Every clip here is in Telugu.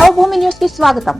నవభూమి న్యూస్కి స్వాగతం.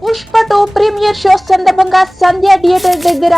పుష్ప టూ ప్రీమియర్ షో సందర్భంగా సంధ్య థియేటర్ దగ్గర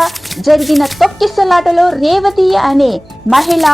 జరిగిన తొక్కిసలాటలో రేవతి అనే మహిళ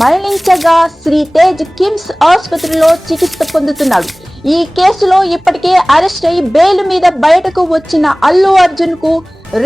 మరణించగా శ్రీ తేజ్ కిమ్స్ ఆసుపత్రిలో చికిత్స పొందుతున్నాడు. ఈ కేసులో ఇప్పటికే అరెస్ట్ అయి బెయిల్ మీద బయటకు వచ్చిన అల్లు అర్జున్కు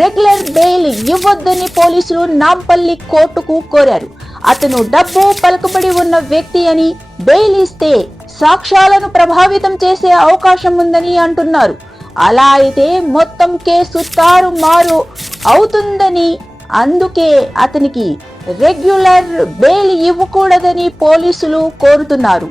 రెగ్యులర్ బెయిల్ ఇవ్వొద్దని పోలీసులు నాంపల్లి కోర్టుకు కోరారు. అతను డబ్బు పలుకుబడి ఉన్న వ్యక్తి అని బెయిల్ ఇస్తే సాక్ష్యాలను ప్రభావితం చేసే అవకాశం ఉందని అంటున్నారు. అలా అయితే మొత్తం కేసు తారుమారు అవుతుందని అందుకే అతనికి రెగ్యులర్ బెయిల్ ఇవ్వకూడదని పోలీసులు కోరుతున్నారు.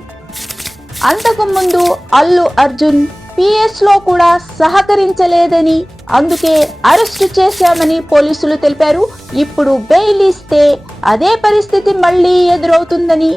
అంతకుముందు అల్లు అర్జున్ పిఎస్లో కూడా సహకరించలేదని అందుకే అరెస్టు చేశామని పోలీసులు తెలిపారు. ఇప్పుడు బెయిల్ ఇస్తే అదే పరిస్థితి మళ్ళీ ఎదురవుతుందని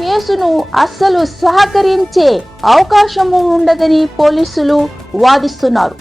కేసును అస్సలు సహకరించే అవకాశము ఉండదని పోలీసులు వాదిస్తున్నారు.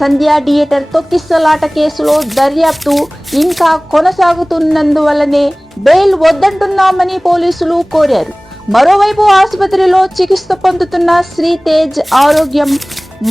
సంధ్యా థియేటర్ తొక్కిసలాట కేసులో దర్యాప్తు ఇంకా కొనసాగుతున్నందువల్లనే బెయిల్ వద్దంటున్నామని పోలీసులు కోరారు. మరోవైపు ఆసుపత్రిలో చికిత్స పొందుతున్న శ్రీ తేజ్ ఆరోగ్యం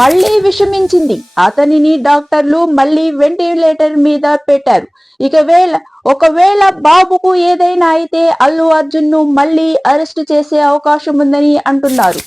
మళ్ళీ విషమించింది. అతనిని డాక్టర్లు మళ్ళీ వెంటిలేటర్ మీద పెట్టారు. ఇక వేళ ఒకవేళ బాబుకు ఏదైనా అయితే అల్లు అర్జున్ను మళ్ళీ అరెస్ట్ చేసే అవకాశం ఉందని అంటున్నారు.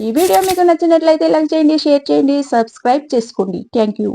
ఈ వీడియో మీకు నచ్చినట్లయితే లైక్ చేయండి షేర్ చేయండి సబ్స్క్రైబ్ చేసుకోండి. Thank you.